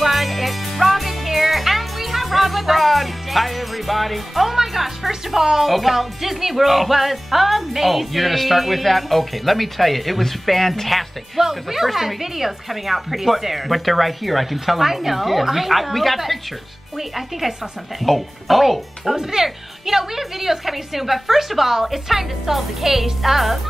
everyone. It's Robin here, and we have Rod with Rod. us today. Hi, everybody. Oh my gosh, first of all, Okay. well, Disney World Oh. was amazing. Oh, you're gonna start with that? Okay, let me tell you, it was fantastic. Well, we'll first have we- videos coming out pretty but, soon. but they're right here. I can tell them I what know, we did. We, I we got pictures. Wait, I think I saw something. Oh, oh, Oh, it's oh. there. You know, we have videos coming soon, but first of all, it's time to solve the case of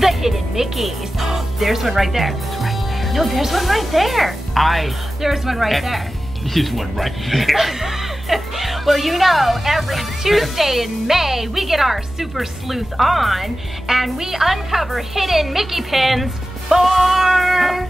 the hidden Mickeys. There's one right there. It's right there. No, there's one right there. I. There's one right there. There's one right there. well, you know, every Tuesday in May, we get our Super Sleuth on and we uncover hidden Mickey pins for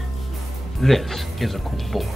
this is a cool board.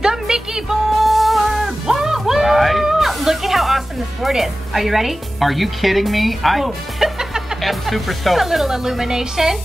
the Mickey board. Wah. Right. Look at how awesome this board is. Are you ready? Are you kidding me? I am super stoked. a little illumination.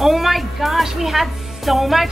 Oh my gosh, we had so much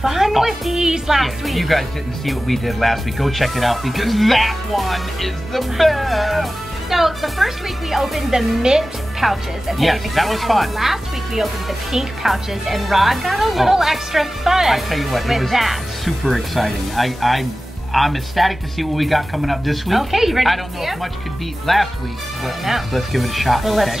fun Oh, with these last Yeah, week. You guys didn't see what we did last week. Go check it out because that one is the best. So the first week we opened the mint pouches. And Yes, that was fun. Last week we opened the pink pouches, and Rod got a little Oh. extra fun. I tell you what, it was that. super exciting. I, I, I'm ecstatic to see what we got coming up this week. Okay, you ready I don't know if much could beat last week, but know. let's give it a shot. Well, let's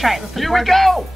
try it. Let's Here we board back. go.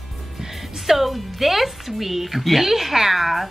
So this week Yeah. we have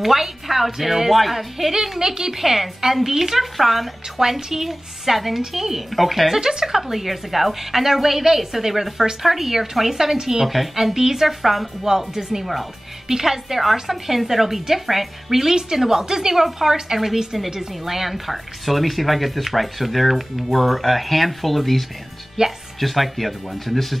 white pouches They're white. of hidden Mickey pins, and these are from 2017. Okay. So just a couple of years ago, and they're Wave A, so they were the first party year of 2017. Okay. And these are from Walt Disney World. Because there are some pins that'll be different, released in the Walt Disney World parks and released in the Disneyland parks. So let me see if I get this right. So there were a handful of these pins, Yes. just like the other ones, and this is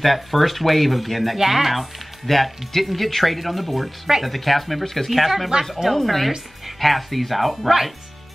that first wave again that Yes. came out that didn't get traded on the boards. Right. That the cast members, because cast members only pass these out, right? Right.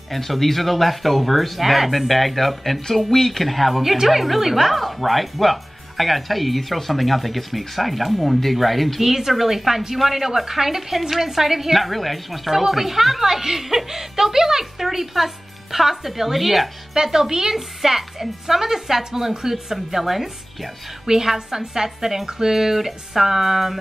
And so these are the leftovers that have been bagged up, and so we can have them. You're doing really well. right? Well, I gotta tell you, you throw something out that gets me excited, I'm going to dig right into it. These are really fun. Do you want to know what kind of pins are inside of here? Not really. I just want to start So what we have like, there'll be like 30 plus possibilities, Yes. but they'll be in sets, and some of the sets will include some villains. yes. We have some sets that include some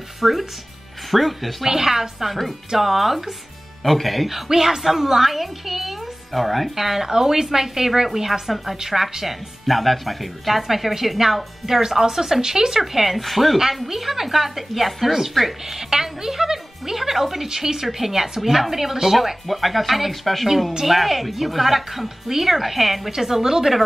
fruit. Fruit this We have some Fruit. dogs. Okay. We have some Lion Kings. All right. And always my favorite, we have some attractions. Now that's my favorite. too. That's my favorite too. Now, there's also some chaser pins. Fruit. And we haven't got the, yes, there's fruit. Fruit. And we haven't, we haven't opened a chaser pin yet, so we No. haven't been able to But show what- it. what- I got something it's- special You did. last week. You got that? a completer I- pin, which is a little bit of a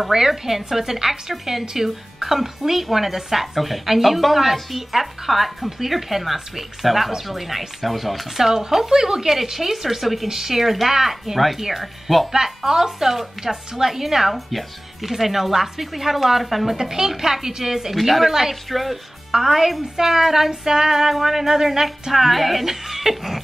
rare pin. So it's an extra pin to complete one of the sets. Okay. And you got the Epcot completer pin last week. So that, was, awesome. really nice. That was awesome. So hopefully we'll get a chaser so we can share that in Right. here. Well- but also just to let you know, yes. because I know last week we had a lot of fun with the pink packages, and We you were like, extras. "I'm sad, I'm sad, I want another necktie." Yes.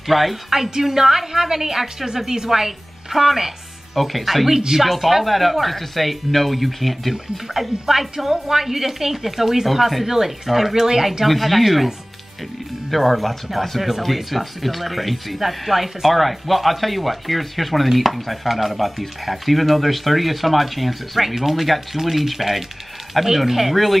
Right. I do not have any extras of these white. Promise. Okay. So I- you, we you just built all that up just to say no, you can't do it. I, I don't want you to think there's always a Okay. possibility. All I right. really, I don't have you, extras. Eh, There are lots of No, possibilities. It's- possibilities. It's, crazy. That life is All fun. right. Well, I'll tell you what. Here's here's one of the neat things I found out about these packs. Even though there's 30 some odd chances, Right. and we've only got two in each bag. I've been Eight doing pins. really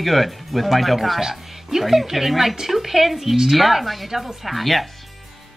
good with Oh my, my doubles gosh. hat. You've Are been you getting me? like two pins each Yes. time on your doubles hat. Yes.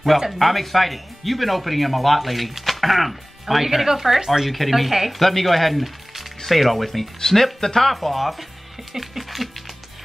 Well, I'm excited. You've been opening them a lot lately. Oh, My you're gonna go first? Are you kidding me? Okay. Let me go ahead and say it all with me. Snip the top off.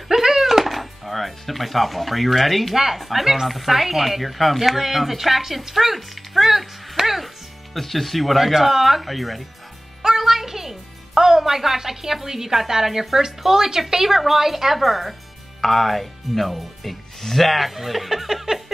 Woohoo! All right, snip my top off. Are you ready? Yes, I'm, I'm, throwing out the first excited. one. Here it comes. Here it comes. attractions, fruit, fruit, fruit, Let's just see what I got. dog. Are you ready? or Lion King. Oh my gosh, I can't believe you got that on your first pull. It's your favorite ride ever. I know exactly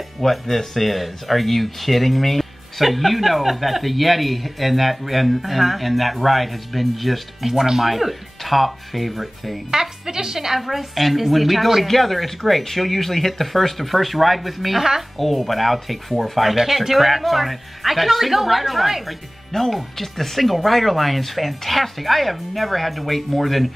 what this is. Are you kidding me? So you know that the Yeti and that and, Uh-huh. and, and that ride has been just one of my top favorite things. Expedition Everest. is And when we go together, it's great. She'll usually hit the first the first ride with me. Uh-huh. Oh, but I'll take four or five I can't extra do it cracks anymore. on it. I can only go one line- time. No, just the single rider line is fantastic. I have never had to wait more than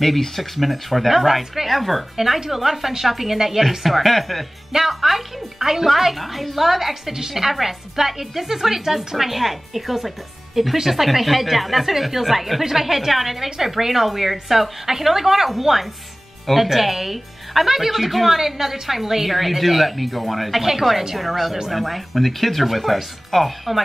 maybe six minutes for that No, ride that's great. ever. And I do a lot of fun shopping in that Yeti store. now I can, I is like, nice. I love Expedition Everest, but it, this is what it does to my head. It goes like this. It pushes like my head down. That's what it feels like. It pushes my head down and it makes my brain all weird. So I can only go on it once. Okay. a day. I might be able to go do- on it another time later You, you do day. let me go on it. I can't go on it two in a row, there's no way. When the kids are with course. us, oh, Oh my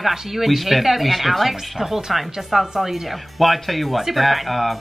gosh, you and Jacob spent- and spent so Alex the whole time. Just that's all you do. well, I tell you what, Super that fun. uh,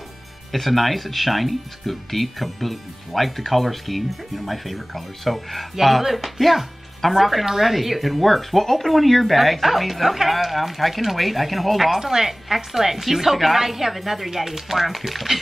it's a nice, it's shiny, it's good, deep, kaboot. Like the color scheme, you know my favorite color. So Yeti uh, blue. Yeah. I'm Super rocking already. cute. It works. Well, open one of your bags. Oh, I mean, okay. I, I can wait. I can hold off. Excellent, excellent. He's hoping? I have another Yeti for him.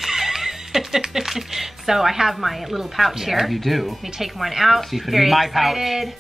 So I have my little pouch Yeah, here. you do. Let me take one out. Let's see if it'll Very be my pouch. excited.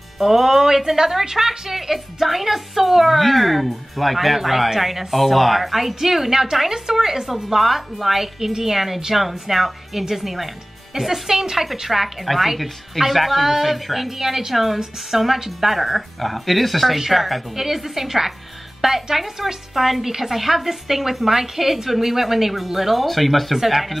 Oh, it's another attraction. It's Dinosaur. You like I that like ride Dinosaur. a lot. I do. Now, Dinosaur is a lot like Indiana Jones now in Disneyland. It's Yes. the same type of track and I ride. think it's exactly the I same love track. Indiana Jones so much better. Uh-huh. It is the same sure. track, I believe. It is the same track. But Dinosaur's fun because I have this thing with my kids when we went when they were little. So you must have- So after the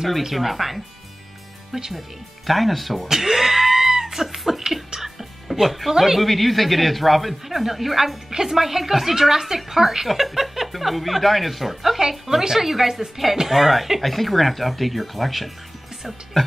movie came really out. Fun. Which movie? Dinosaur. Just like it. what Well, what me- movie do you think it is, Robin? I don't know. You're I'm because my head goes to Jurassic Park. the movie Dinosaur. okay, well, let me show you guys this pin. All right. I think we're gonna have to update your collection. so too.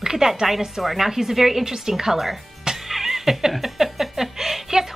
Look at that dinosaur. Now he's a very interesting color.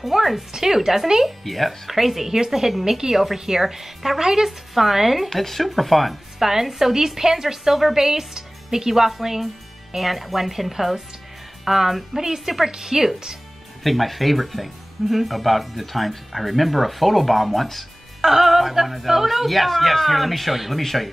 Horns too, doesn't he? Yes. Crazy. Here's the hidden Mickey over here. That ride is fun. It's super fun. It's fun. So these pins are silver based, Mickey waffling, and one pin post. Um, but he's super cute. I think my favorite thing Mm-hmm. about the times I remember a photo bomb once Oh, by the one of those. photo yes, yes. Here, let me show you. Let me show you.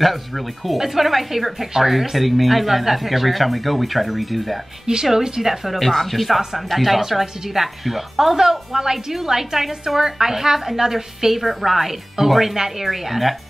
That was really cool. It's one of my favorite pictures. Are you kidding me? I love and that I think picture. every time we go, we try to redo that. You should always do that photo bomb. He's fun. awesome. That He's dinosaur awesome. likes to do that. He will. Although, while I do like dinosaur, I Right. have another favorite ride over in that area. And that.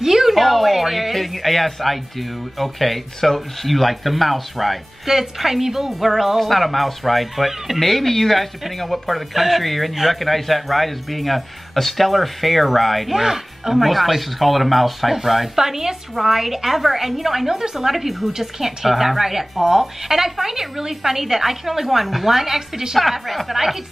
You know oh, what are you is. kidding? Yes, I do. Okay, so you like the mouse ride? It's Primeval Whirl. It's not a mouse ride, but maybe you guys, depending on what part of the country you're in, you recognize that ride as being a, a stellar fair ride. Yeah. Where Oh my most gosh. places call it a mouse type ride. Funniest ride ever. And you know, I know there's a lot of people who just can't take Uh-huh. that ride at all. And I find it really funny that I can only go on one Expedition Everest, but I could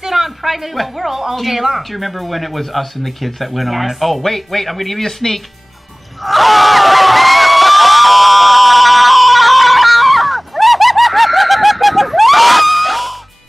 sit on Primeval Well, World all do day you, long. Do you remember when it was us and the kids that went on it? Oh, wait, wait, I'm going to give you a sneak.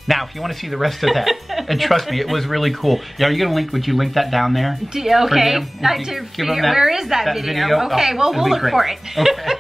Now, if you want to see the rest of that, and trust me, it was really cool. Yeah, are you going to link? Would you link that down there? Do okay? I Would you to give figure that- where is that, that video? video? Oh, okay, Oh, well we'll look great. for it. Okay.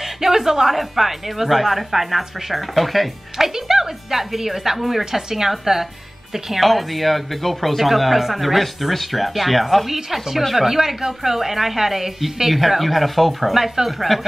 it was a lot of fun. It was Right. a lot of fun, that's for sure. Okay. I think that was that video. Is that when we were testing out the the cameras? Oh, the uh, the GoPros, The on, GoPros the, on the the wrists. wrist the wrist straps. yeah. Yeah. So Oh, we each had so two of them. fun. You had a GoPro and I had a You, fake you had pro. you had a faux pro. my faux pro.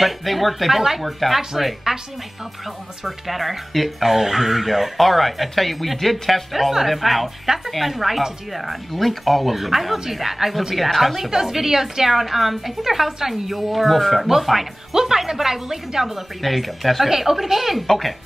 but they worked. They both like- worked out actually, great. Actually, my faux pro almost worked better. It, oh, here we go. All right, I tell you, we did test all of them fun. out. That's a fun and, ride uh, to do that on. Link all of them. I will do there. that. I will We'll do that. I'll link those videos down. Um, I think they're housed on your. We'll fi- we'll find them. them. We'll find them, but I will link them down below for you There guys. you go. That's okay. good. Open a pin. Okay,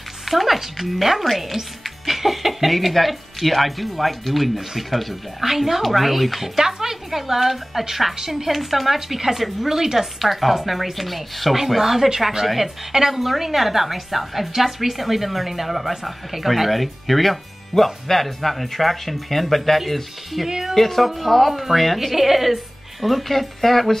So much memories. maybe that. Yeah, I do like doing this because of that. I It's know, right? Really cool. That's why I think I love attraction pins so much because it really does spark Oh, those memories in me. so I quick, love attraction right? pins, and I'm learning that about myself. I've just recently been learning that about myself. Okay, go Are ahead. Are you ready? Here we go. Well, that is not an attraction pin, but that is Cute. It's a paw print. It is. Look at that with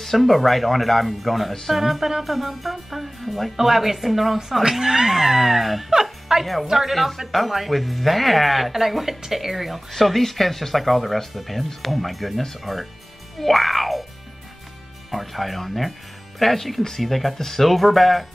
Simba right on it. I'm gonna assume. Ba-da-ba-da-ba-bum-bum-bum. I like Oh, I was singing the wrong song. Man. I Yeah, started off with the up line. with that? and I went to Ariel. So these pins, just like all the rest of the pins, oh my goodness, are wow, are tied on there. But as you can see, they got the silver back.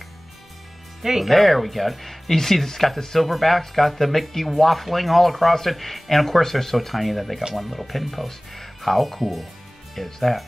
There you So go. there we go. You see, it's got the silver back, it's got the Mickey waffling all across it, and of course, they're so tiny that they got one little pin post. How cool is that?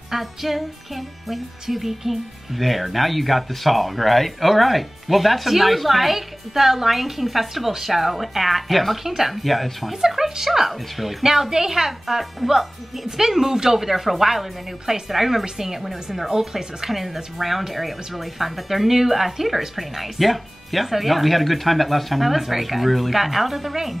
I just can't wait to be king. There, now you got the song, right? All right. Well, that's a Do you nice pin. like the Lion King Festival show at Yes. Animal Kingdom? Yeah, it's fun. It's a great show. It's really fun. Now they have, uh, well, it's been moved over there for a while in the new place, but I remember seeing it when it was in their old place. It was kind of in this round area. It was really fun. But their new uh, theater is pretty nice. Yeah, yeah. So, No, yeah. we had a good time that last time we That went. was very good. really Got fun. out of the rain.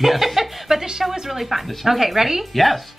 Yes. but the show was really fun. Okay, ready? Yes.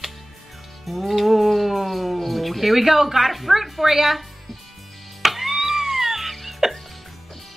Ooh, here we go. Got a fruit for you.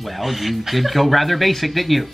Well, you did go rather basic, didn't you?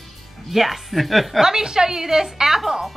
Yes. Let me show you this apple.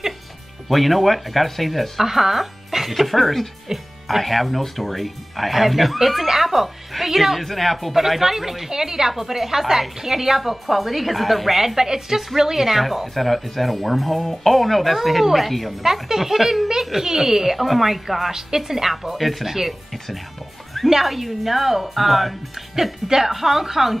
Well, you know what? I got to say this. uh huh. It's a first. I have no story. I I have have no. no- it's an apple, but you know. it is an apple, But but, I it's don't even really. a candied apple, but it has that I- candy apple quality because of the red. But it's just really an that- apple. Is that a is that a wormhole? Oh no, that's the hidden Mickey on the. That's the hidden Mickey. Oh my gosh, it's an apple. It's It's, an cute. apple. It's an apple. Now you know um, the the Hong Kong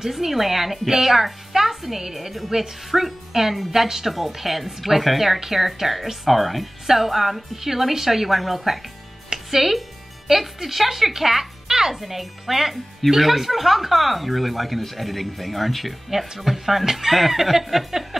Disneyland. They are fascinated with fruit and vegetable pins with Okay. their characters. All right. So um, here, let me show you one real quick. See, it's the Cheshire Cat as an eggplant. You he really- comes from Hong Kong. You're really liking this editing thing, aren't you? Yeah, it's really fun.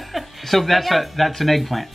So that's yeah. a that's an eggplant.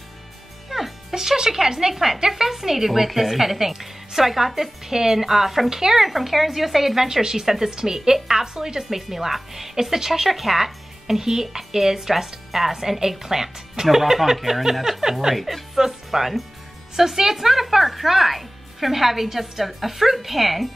Yeah, it's Cheshire Cat. It's an eggplant. They're fascinated with this kind of thing. So I got this pin uh, from Karen from Karen's USA Adventures. She sent this to me. It absolutely just makes me laugh. It's the Cheshire Cat, and he is dressed as an eggplant. No, rock on, Karen. That's great. It's so fun. So see, it's not a far cry from having just a, a fruit pin,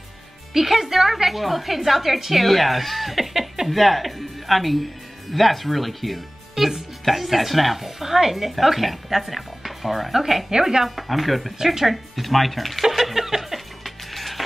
because there are vegetable Well, pins out there too. Yes. That I mean, that's really cute. It's, That- that's an apple. Fun. an okay, apple. that's an apple. All right. Okay, here we go. I'm good with that. your turn. It's my turn. Okay.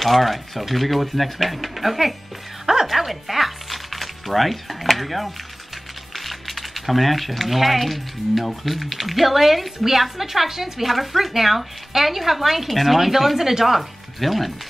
All right. So here we go with the next bag. Okay. Oh, that went fast. Right. Here we go. Coming at you. No Okay. idea. No clue. Villains. We have some attractions. We have a fruit now, and you have Lion King. And so a we Lion need villains King. and a dog. Villains.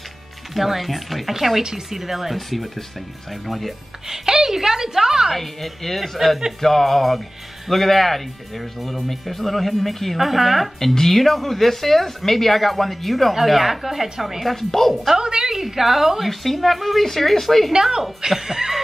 Villains. I can't wait. I can't wait to see the villains. Let's see what this thing is. I have no idea. Hey, you got a dog. Hey, it is a dog. Look at that. There's a little Mickey. There's a little hidden Mickey. Look Uh-huh. at that. And do you know who this is? Maybe I got one that you don't Oh know. Oh yeah, go ahead, tell me. That's Bolt. Oh, there you go. You've seen that movie? Seriously? No.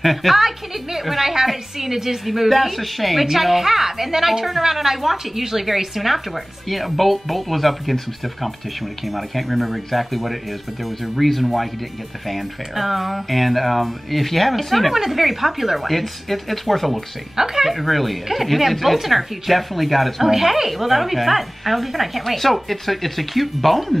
I can admit when I haven't seen a Disney movie. That's a shame, Which I know. have. And then I Oh. turn around and I watch it, usually very soon afterwards. You know, Bolt Bolt was up against some stiff competition when it came out. I can't remember exactly what it is, but there was a reason why he didn't get the fanfare. Oh. And um, if you haven't It's seen not one of the very popular ones. it's it, it's worth a look see. Okay. It really is. Good. It- We have it's- Bolt in our future. Definitely got its moment. okay, well that'll be fun. That'll be fun. I can't wait. So it's a it's a cute bone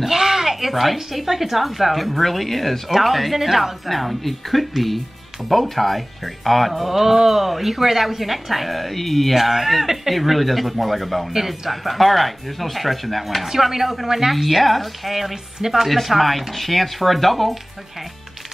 though. yeah, it's Right? like shaped like a dog bone. It really is. Okay. Dogs in a now, dog bone. Now it could be a bow tie. Very odd Oh, you can wear that with your necktie. Uh, yeah, it, it really does look more like a bone. It now. is dog bone. All right, there's no Okay. stretching that one out. Do you want me to open one next? Yes. Okay, let me snip off my it's top. my chance for a double. Okay,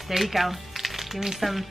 there you go. Give me some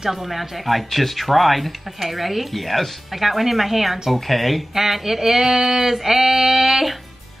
double magic. I just tried. Okay, ready? Yes. I got one in my hand. Okay. And it is a.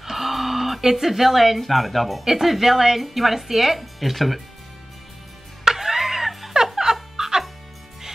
It's a villain. It's not a double. It's a villain. You want to see it? It's a.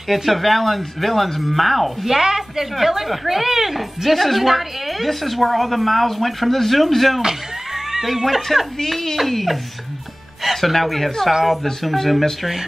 It's a villain's villain's mouth. Yes, there's villain grins. Do you This know is who where that is? this is where all the mouths went from the Tsum Tsum. they went to these. So now we oh have gosh, solved the Tsum. Tsum mystery.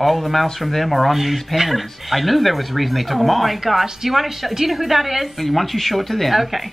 All the mouths from them are on these pins. I knew there was a reason they took Oh them off. Oh my gosh. Do you want to show? Do you know who that is? Why don't you show it to them? Okay.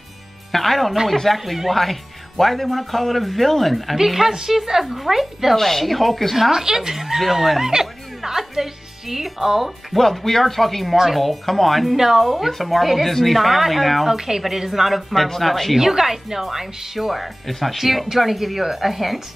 Now I don't know exactly why why they want to call it a villain. I mean, Because she's a great villain. She-Hulk is not It's- a villain. It's not the She-Hulk. Well, we are talking Marvel. Come on. No. It's a Marvel it is Disney not family a- now. Okay, but it is not a Marvel It's not. She-Hulk. You guys know, I'm sure. It's not Do you, She-Hulk. do you want to give you a, a hint?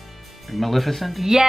Maleficent? Yes,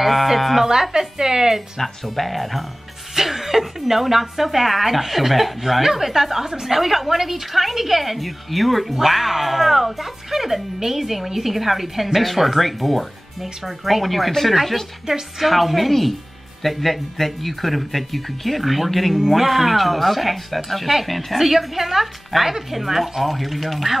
Ah. it's Maleficent. Not so bad, huh? no, not so bad. Not so bad, right? No, but that's awesome. So now we got one of each kind again. You you were wow. That's kind of amazing when you think of how many pins. Makes for a great board. Makes for a great. But when you board. But consider I just think there's still how pins. many that, that that you could have that you could get, and we're getting one from each of those okay. sets. That's okay. just fantastic. So you have a pin left? I, have a pin left. Oh, here we go. Wow,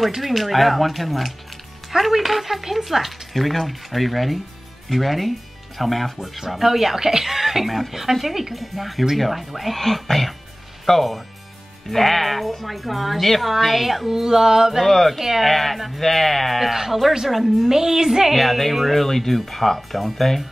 we're doing really I well. I have one pin left. How do we both have pins left? Here we go. Are you ready? You ready? That's how math works, Robin. Oh yeah, okay. how math works. I'm very good at math Here we too, go. by the way. Bam. Oh, that. Oh my gosh. Nifty. I love Look him. at The colors are amazing. Yeah, they really do pop, don't they?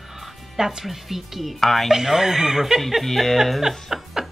That's Rafiki. I know who Rafiki is.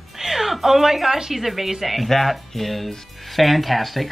Oh my gosh, he's amazing. That is fantastic.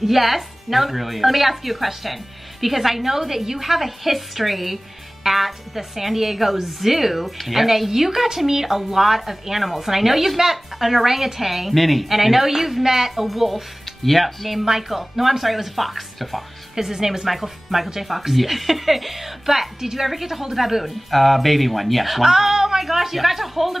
Yes. Now really let me ask you a question. Because I know that you have a history at the San Diego Zoo Yes. and that you got to meet a lot of animals. And I know Yes. you've met an orangutan. Many, And I many. know you've met a wolf Yes. named Michael. No, I'm sorry, it was a fox. It's a fox. Because his name is Michael Michael J. Fox. Yes. but did you ever get to hold a baboon? Uh, baby one, yes. One time. Oh my gosh, you Yeah. got to hold a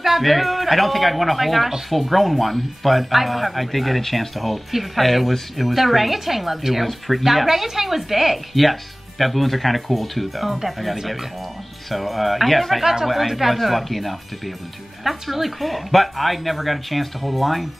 baboon. Very- I don't think I'd want to Oh hold gosh. a full-grown one, but uh, I I, did get a chance to hold. He would probably- it was it was The pretty- orangutan loved it you. was pretty. That yes. orangutan was big. Yes, Baboons are kind of cool too, though. Oh, I gotta baboons are give you. cool. So uh, I yes, never got to I, hold a I was lucky enough to be able to do that. That's really cool. But I never got a chance to hold a lion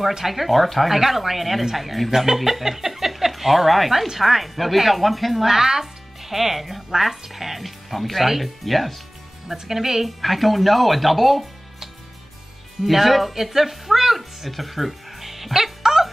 Or a tiger? or a tiger. I got a lion and a tiger. You've got me beat there. All right. Fun time. Well, we've got one pin left. Last pen. Last pen. I'm You excited. ready? Yes. What's it gonna be? I don't know. A double? no, it's a fruit. It's a fruit. It's oh.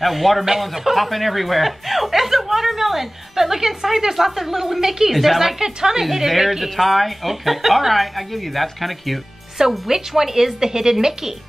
That watermelons are popping everywhere. it's a watermelon. But look inside. There's lots of little Mickeys. Is there's like what- a ton of is hidden there Mickeys. the tie? Okay. All right. I give you. That's kind of cute. So which one is the hidden Mickey?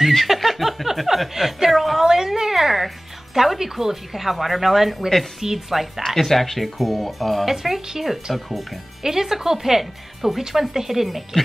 They're all in there. That would be cool if you could have watermelon with It's- seeds like that. it's actually a cool. Uh, It's very cute. a cool pin. It is a cool pin, but which one's the hidden Mickey?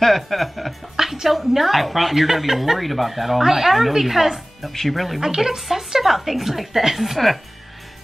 I I don't know. I prom- you're going to be worried about that all I night. am know you because. No, she really. I get be. obsessed about things like this.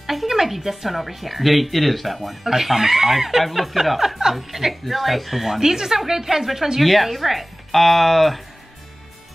I think it might be this one over here. It it is that one. I promise. I've, I've looked it up. Okay, It's- really? That's the one. These are some great pens. Which one's your Yes. favorite? Uh,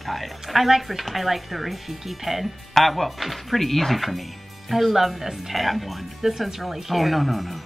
I, I like I like the Rafiki pen. uh, well, it's pretty easy for me. I love this pen. That one. This one's really cute. Oh no no no!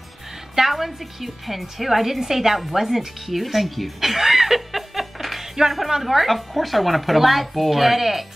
That one's a cute pen too. I didn't say that wasn't cute. Thank you. you want to put them on the board? Of course, I want to put them on Let's the board. get it.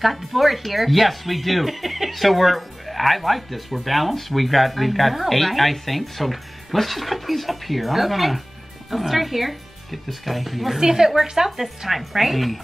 Got the board here. Yes, we do. so we're. I like this. We're balanced. We've got we've I got eight, right? I think. So let's just put these up here. I'm Okay. gonna I'll start here. get this guy here. We'll see if it works out this time, right?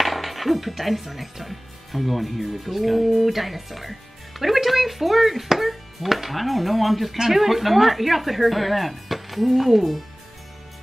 Ooh, put dinosaur next to him. I'm going here with this guy. Ooh, dinosaur. What are we doing? Four and four? Well, I don't know. I'm just kind Two of and putting them four? up. Here, I'll put her Look here. at that. Ooh.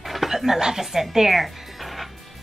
Put Maleficent there.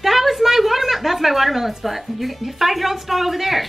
That was my watermelon. That's my watermelon spot. You, you find your own spot over there.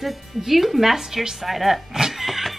Did- You messed your side up.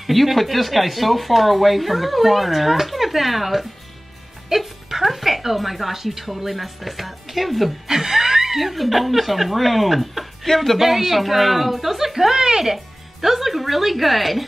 You put this guy so far away from no, the corner. What are you talking about? It's perfect. Oh my gosh, you totally messed this up. Give the give the bone some room. Give the There bone you some go. room. Those look good. Those look really good.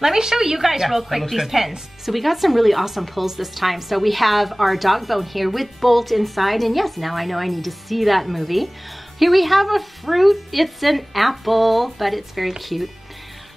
Let me show you guys Yeah, real quick these good. pens. So we got some really awesome pulls this time. So we have our dog bone here with Bolt inside. And yes, now I know I need to see that movie. Here we have a fruit. It's an apple, but it's very cute.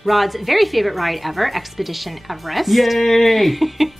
Rod's very favorite ride ever, Expedition Everest. Yay!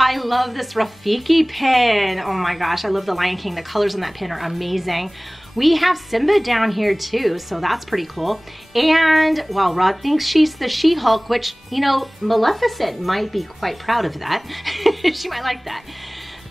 I love this Rafiki pin. Oh my gosh, I love the Lion King. The colors on that pin are amazing. We have Simba down here too, so that's pretty cool. And while Rod thinks she's the She-Hulk, which, you know, Maleficent might be quite proud of that. she might like that.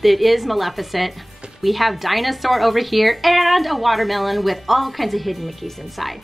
That is Maleficent. We have Dinosaur over here and a watermelon with all kinds of hidden Mickeys inside.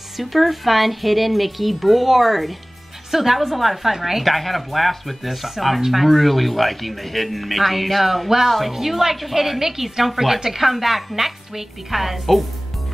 Super fun hidden Mickey board. So that was a lot of fun, right? I had a blast with this. So I'm much fun. really liking the hidden Mickeys. I know. Well, So if you like the much hidden. Mickeys, don't forget What? to come back next week because Oh,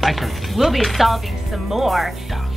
I can. we'll be solving some more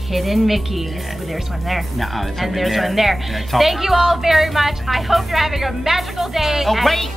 hidden Mickeys. Ooh, there's one there. Nuh-uh, it's and there's there. one there. Yeah, it's all- Thank you all very much. I hope you're having a magical day. Oh and- wait!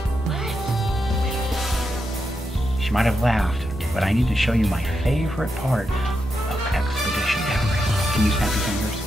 She might have laughed, but I need to show you my favorite part of Expedition Everest. Can you snap your fingers?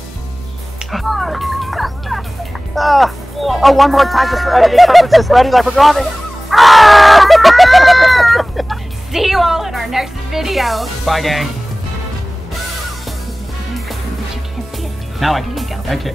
Uh, oh, one more time just for editing purposes. Ready like we're going. See you all in our next video. Bye, gang. But you can't see it. Now I There you go. Okay.